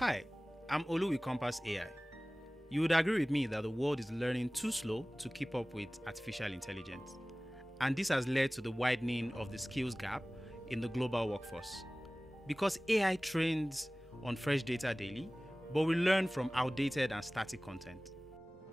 Hi, I'm Olu with Compas AI. You would agree with me that the world is learning too slow to keep up with artificial intelligence. And this has led to the widening of the skills gap in the global workforce. Because AI trains on fresh data daily, but we learn from outdated and static content.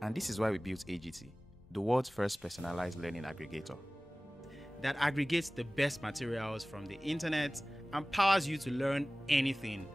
And this is why we built AGT, the world's first personalized learning aggregator. That aggregates the best materials from the internet and powers you to learn anything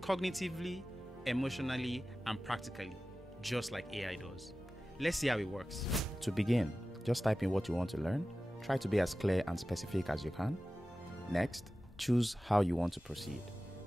cognitively, emotionally, and practically, just like AI does. Let's see how it works. To begin, just type in what you want to learn. Try to be as clear and specific as you can. Next, choose how you want to proceed.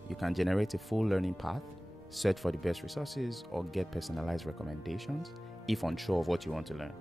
You can generate a full learning path, search for the best resources, or get personalized recommendations if unsure of what you want to learn.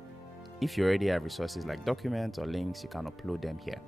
If you already have resources like documents or links, you can upload them here.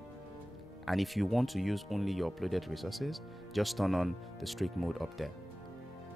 And if you want to use only your uploaded resources, just turn on the strict mode up there.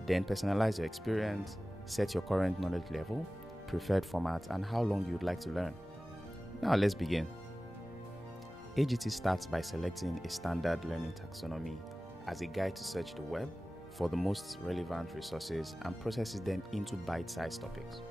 Then personalize your experience, set your current knowledge level, preferred format, and how long you'd like to learn. Now let's begin. AGT starts by selecting a standard learning taxonomy as a guide to search the web for the most relevant resources and processes them into bite sized topics.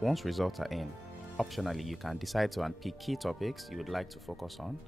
Once results are in, optionally you can decide to unpick key topics you would like to focus on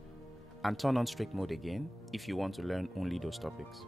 and turn on strict mode again if you want to learn only those topics.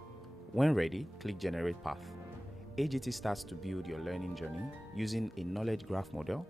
When ready, click Generate Path. AGT starts to build your learning journey using a knowledge graph model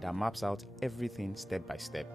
that maps out everything step by step.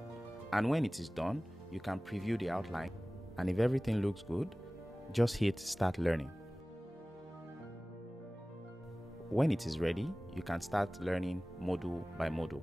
And when it is done, you can preview the outline. And if everything looks good, just hit Start Learning. When it is ready, you can start learning module by module.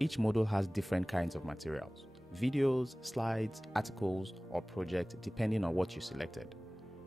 Each module has different kinds of materials videos, slides, articles, or projects depending on what you selected.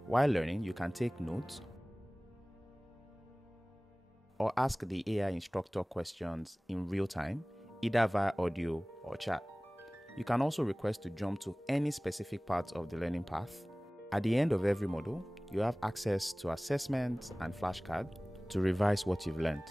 While learning, you can take notes or ask the AI instructor questions in real time, either via audio or chat. You can also request to jump to any specific part of the learning path. At the end of every module, you have access to assessments and flashcards to revise what you've learned.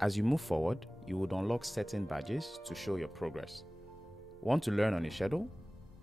As you move forward, you would unlock certain badges to show your progress. Want to learn on a schedule?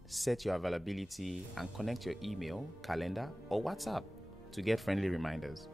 Set your availability and connect your email, calendar, or WhatsApp to get friendly reminders.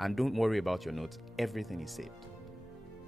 And don't worry about your notes, everything is saved.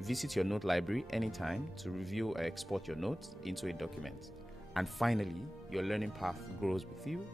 Visit your note library anytime to review or export your notes into a document. And finally, your learning path grows with you,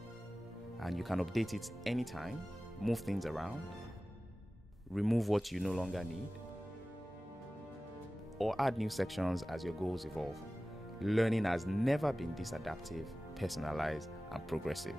and you can update it anytime, move things around, remove what you no longer need, or add new sections as your goals evolve. Learning has never been this adaptive, personalized, and progressive.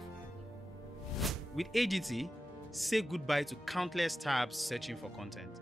With AGT, say goodbye to countless tabs searching for content.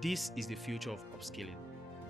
This is the future of upskilling.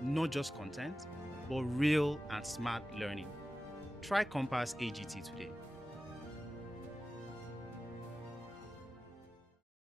Not just content, but real and smart learning. Try Compas AGT today.